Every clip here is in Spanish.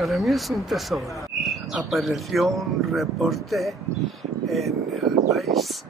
Para mí es un tesoro. Apareció un reporte en el país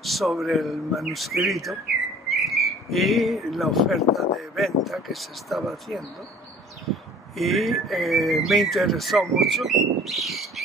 sobre el manuscrito y la oferta de venta que se estaba haciendo y eh, me interesó mucho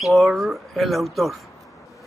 por el autor.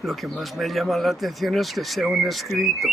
Lo que más me llama la atención es que sea un escrito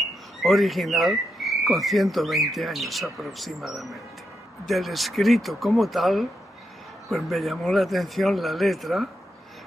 original con 120 años aproximadamente. Del escrito como tal, pues me llamó la atención la letra,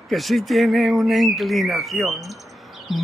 que sí tiene una inclinación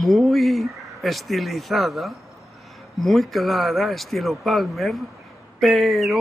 muy estilizada, muy clara, estilo Palmer, pero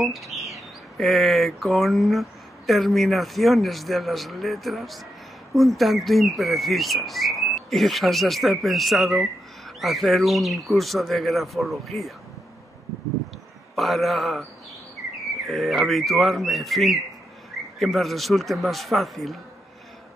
eh, con terminaciones de las letras un tanto imprecisas. Quizás hasta he pensado hacer un curso de grafología para eh, habituarme, en fin, que me resulte más fácil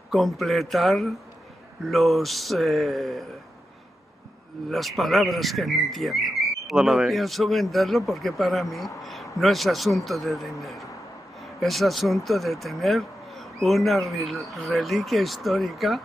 completar los, eh, las palabras que no entiendo. No pienso venderlo porque para mí no es asunto de dinero, es asunto de tener una reliquia histórica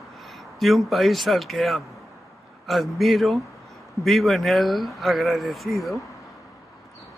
de un país al que amo, admiro, vivo en él agradecido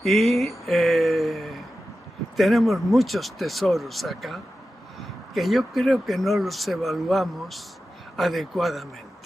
y eh, tenemos muchos tesoros acá que yo creo que no los evaluamos adecuadamente.